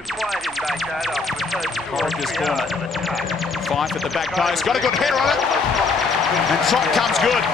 were quiet in Baghdad after the first two or Orica's three corner. hours of attack. Five at the back post. Got a good header on it. And Trott comes good.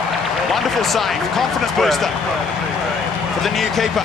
Wonderful save. Confidence booster for the new keeper.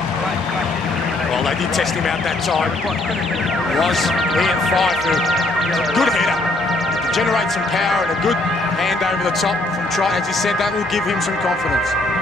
Well, they did test him out that time. It was Iain Fyfe who good header. To generate some power and a good hand over the top from Trott. As he said, that will give him some confidence.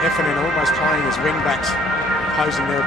Heffernan almost playing as wing backs, posing their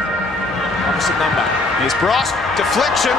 opposite number. Here's Brosque. Deflection.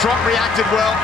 Trott reacted well.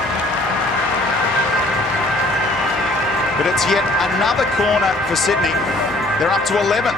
But it's yet another corner for Sydney. They're up to 11.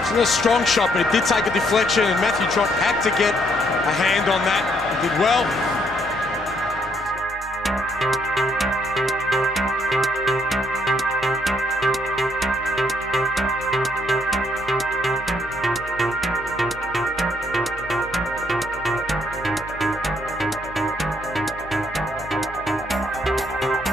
It's not a strong shot, but it did take a deflection, and Matthew Trott had to get a hand on that. He did well.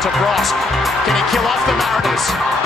To Brosque. Can he kill off the Mariners?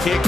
Kick.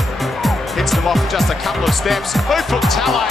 Hits them off just a couple of steps. Boot Talay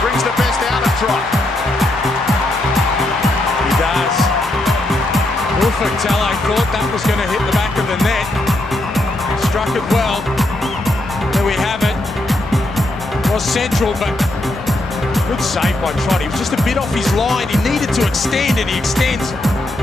brings the best out of Trott. He does. Wilfred Talay thought that was going to hit the back of the net. Struck it well. There we have it. Was central, but good save by Trott. He was just a bit off his line. He needed to extend, and he extends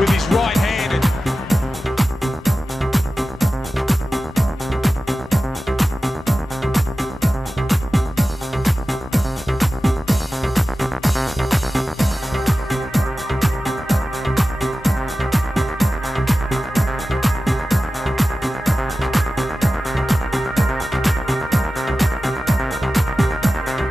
with his right hand.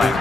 And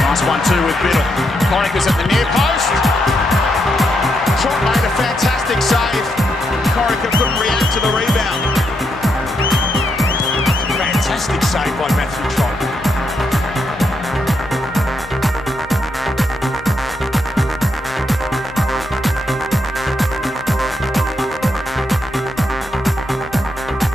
Nice one-two with Biddle. Corica's at the near post. Trott made a fantastic save. Corica couldn't react to the rebound.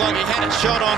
Like he had a shot on,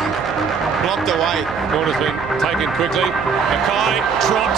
blocked away. Corner's been taken quickly. McKay, Trott.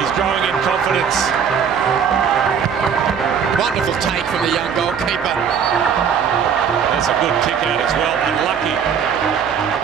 He's growing in confidence. Wonderful take from the young goalkeeper. That's a good kick out as well. Unlucky.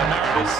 The Mariners.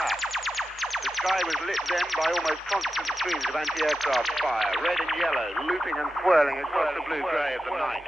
Hours. The sky was lit then by almost constant streams of anti-aircraft fire, red and yellow, looping and swirling across the blue-grey of the night.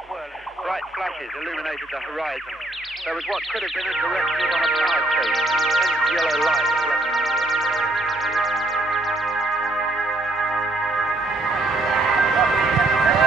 Bright flashes illuminated the horizon. There was what could have been a direct hit on a power station, intense yellow light.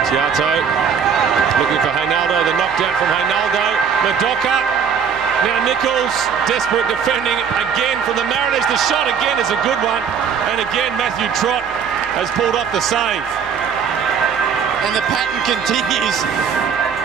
Tiatto looking for Reinaldo. The knockdown from Reinaldo. Madoka. Now Nichols, desperate defending again from the The shot again is a good one. And again, Matthew Trott has pulled off the save. And the pattern continues.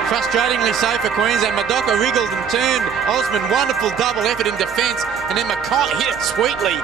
Frustratingly so for Queensland. Madoka wriggled and turned. Osman, wonderful double effort in defence. And then McKay hit it sweetly.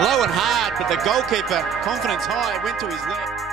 Low and hard, but the goalkeeper, confidence high, went to his left.